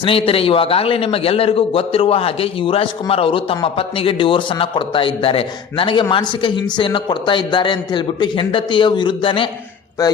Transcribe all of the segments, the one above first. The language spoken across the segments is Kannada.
ಸ್ನೇಹಿತರೆ ಇವಾಗಲೇ ನಿಮಗೆಲ್ಲರಿಗೂ ಗೊತ್ತಿರುವ ಹಾಗೆ ಯುವರಾಜ್ ಕುಮಾರ್ ಅವರು ತಮ್ಮ ಪತ್ನಿಗೆ ಡಿವೋರ್ಸ್ ಅನ್ನ ಕೊಡ್ತಾ ಇದ್ದಾರೆ. ನನಗೆ ಮಾನಸಿಕ ಹಿಂಸೆಯನ್ನು ಕೊಡ್ತಾ ಇದ್ದಾರೆ ಅಂತ ಹೇಳ್ಬಿಟ್ಟು ಹೆಂಡತಿಯ ವಿರುದ್ಧನೇ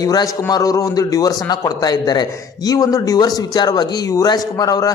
ಯುವರಾಜ್ ಕುಮಾರ್ ಅವರು ಒಂದು ಡಿವೋರ್ಸನ್ನು ಕೊಡ್ತಾ ಇದ್ದಾರೆ. ಈ ಒಂದು ಡಿವೋರ್ಸ್ ವಿಚಾರವಾಗಿ ಯುವರಾಜ್ ಕುಮಾರ್ ಅವರ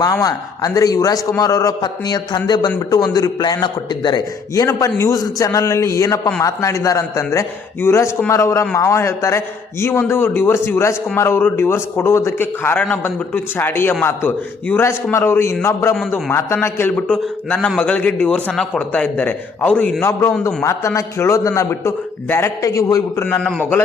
ಮಾವ, ಅಂದ್ರೆ ಯುವರಾಜ್ ಕುಮಾರ್ ಅವರ ಪತ್ನಿಯ ತಂದೆ ಬಂದ್ಬಿಟ್ಟು ಒಂದು ರಿಪ್ಲೈಯನ್ನು ಕೊಟ್ಟಿದ್ದಾರೆ. ಏನಪ್ಪ ನ್ಯೂಸ್ ಚಾನಲ್ನಲ್ಲಿ ಏನಪ್ಪ ಮಾತನಾಡಿದ್ದಾರೆ ಅಂತಂದ್ರೆ, ಯುವರಾಜ್ ಕುಮಾರ್ ಅವರ ಮಾವ ಹೇಳ್ತಾರೆ, ಈ ಒಂದು ಡಿವೋರ್ಸ್ ಯುವರಾಜ್ ಕುಮಾರ್ ಅವರು ಡಿವೋರ್ಸ್ ಕೊಡುವುದಕ್ಕೆ ಕಾರಣ ಬಂದ್ಬಿಟ್ಟು ಚಾಡಿಯ ಮಾತು. ಯುವರಾಜ್ ಕುಮಾರ್ ಅವರು ಇನ್ನೊಬ್ಬರ ಒಂದು ಮಾತನ್ನ ಕೇಳಿಬಿಟ್ಟು ನನ್ನ ಮಗಳಿಗೆ ಡಿವೋರ್ಸನ್ನು ಕೊಡ್ತಾ ಇದ್ದಾರೆ. ಅವರು ಇನ್ನೊಬ್ಬರ ಒಂದು ಮಾತನ್ನ ಕೇಳೋದನ್ನ ಬಿಟ್ಟು ಡೈರೆಕ್ಟ್ ಆಗಿ ಹೋಗ್ಬಿಟ್ಟು ನನ್ನ ಮಗಳ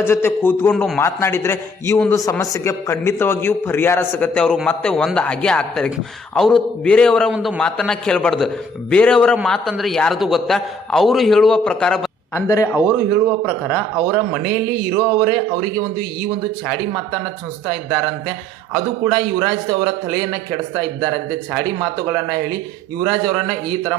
ಜೊತೆ ಕೂತ್ಕೊಂಡು ಮಾತನಾಡಿದರೆ ಈ ಒಂದು ಸಮಸ್ಯೆಗೆ ಖಂಡಿತವಾಗಿಯೂ ಪರಿಹಾರ ಸಿಗುತ್ತೆ ಅವರು. ಮತ್ತೆ ಒಂದು ಹಾಗೆ ಆಗ್ತಾರೆ ಅವರು ಬೇರೆಯವರ ಒಂದು ಮಾತನ್ನ ಕೇಳಬಾರ್ದು. ಬೇರೆಯವರ ಮಾತಂದರೆ ಯಾರದು ಗೊತ್ತಾ? ಅವರು ಹೇಳುವ ಪ್ರಕಾರ ಅಂದರೆ ಅವರು ಹೇಳುವ ಪ್ರಕಾರ ಅವರ ಮನೆಯಲ್ಲಿ ಇರುವವರೇ ಅವರಿಗೆ ಒಂದು ಈ ಒಂದು ಚಾಡಿ ಮಾತನ್ನು ಚುಣಿಸ್ತಾ ಇದ್ದಾರಂತೆ. ಅದು ಕೂಡ ಯುವರಾಜ್ ಅವರ ತಲೆಯನ್ನು ಕೆಡಿಸ್ತಾ ಇದ್ದಾರಂತೆ. ಚಾಡಿ ಮಾತುಗಳನ್ನು ಹೇಳಿ ಯುವರಾಜ್ ಅವರನ್ನು ಈ ಥರ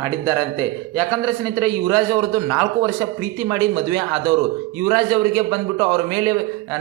ಮಾಡಿದ್ದಾರಂತೆ. ಯಾಕಂದರೆ ಸ್ನೇಹಿತರೆ, ಯುವರಾಜ್ ಅವರದ್ದು ನಾಲ್ಕು ವರ್ಷ ಪ್ರೀತಿ ಮಾಡಿ ಮದುವೆ ಆದವರು. ಯುವರಾಜ್ ಅವರಿಗೆ ಬಂದ್ಬಿಟ್ಟು ಅವ್ರ ಮೇಲೆ,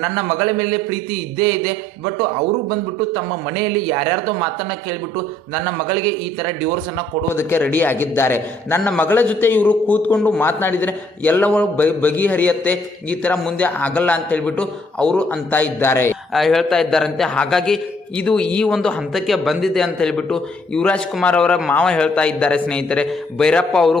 ನನ್ನ ಮಗಳ ಮೇಲೆ ಪ್ರೀತಿ ಇದ್ದೇ ಇದೆ. ಬಟ್ ಅವರು ಬಂದ್ಬಿಟ್ಟು ತಮ್ಮ ಮನೆಯಲ್ಲಿ ಯಾರ್ಯಾರ್ದೋ ಮಾತನ್ನು ಕೇಳಿಬಿಟ್ಟು ನನ್ನ ಮಗಳಿಗೆ ಈ ಥರ ಡಿವೋರ್ಸನ್ನು ಕೊಡುವುದಕ್ಕೆ ರೆಡಿ ಆಗಿದ್ದಾರೆ. ನನ್ನ ಮಗಳ ಜೊತೆ ಇವರು ಕೂತ್ಕೊಂಡು ಮಾತನಾಡಿದ್ರೆ ಎಲ್ಲವೂ ಬಗೆಹರಿಯತ್ತೆ, ಈ ಥರ ಮುಂದೆ ಆಗಲ್ಲ ಅಂತ ಹೇಳ್ಬಿಟ್ಟು ಅವರು ಅಂತ ಇದ್ದಾರೆ. ಹೇಳ್ತಾ ಇದ್ದಾರಂತೆ. ಹಾಗಾಗಿ ಇದು ಈ ಒಂದು ಹಂತಕ್ಕೆ ಬಂದಿದೆ ಅಂತ ಹೇಳಿಬಿಟ್ಟು ಯುವರಾಜ್ ಕುಮಾರ್ ಅವರ ಮಾವ ಹೇಳ್ತಾ ಇದ್ದಾರೆ ಸ್ನೇಹಿತರೆ. ಭೈರಪ್ಪ ಅವರು,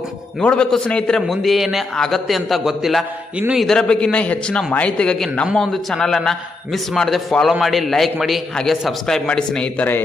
ನೋಡಬೇಕು ಸ್ನೇಹಿತರೆ ಮುಂದೆ ಏನೇ ಆಗತ್ತೆ ಅಂತ ಗೊತ್ತಿಲ್ಲ. ಇನ್ನು ಇದರ ಬಗ್ಗಿನ ಹೆಚ್ಚಿನ ಮಾಹಿತಿಗಾಗಿ ನಮ್ಮ ಒಂದು ಚಾನಲನ್ನು ಮಿಸ್ ಮಾಡದೆ ಫಾಲೋ ಮಾಡಿ ಲೈಕ್ ಮಾಡಿ, ಹಾಗೆ ಸಬ್ಸ್ಕ್ರೈಬ್ ಮಾಡಿ ಸ್ನೇಹಿತರೆ.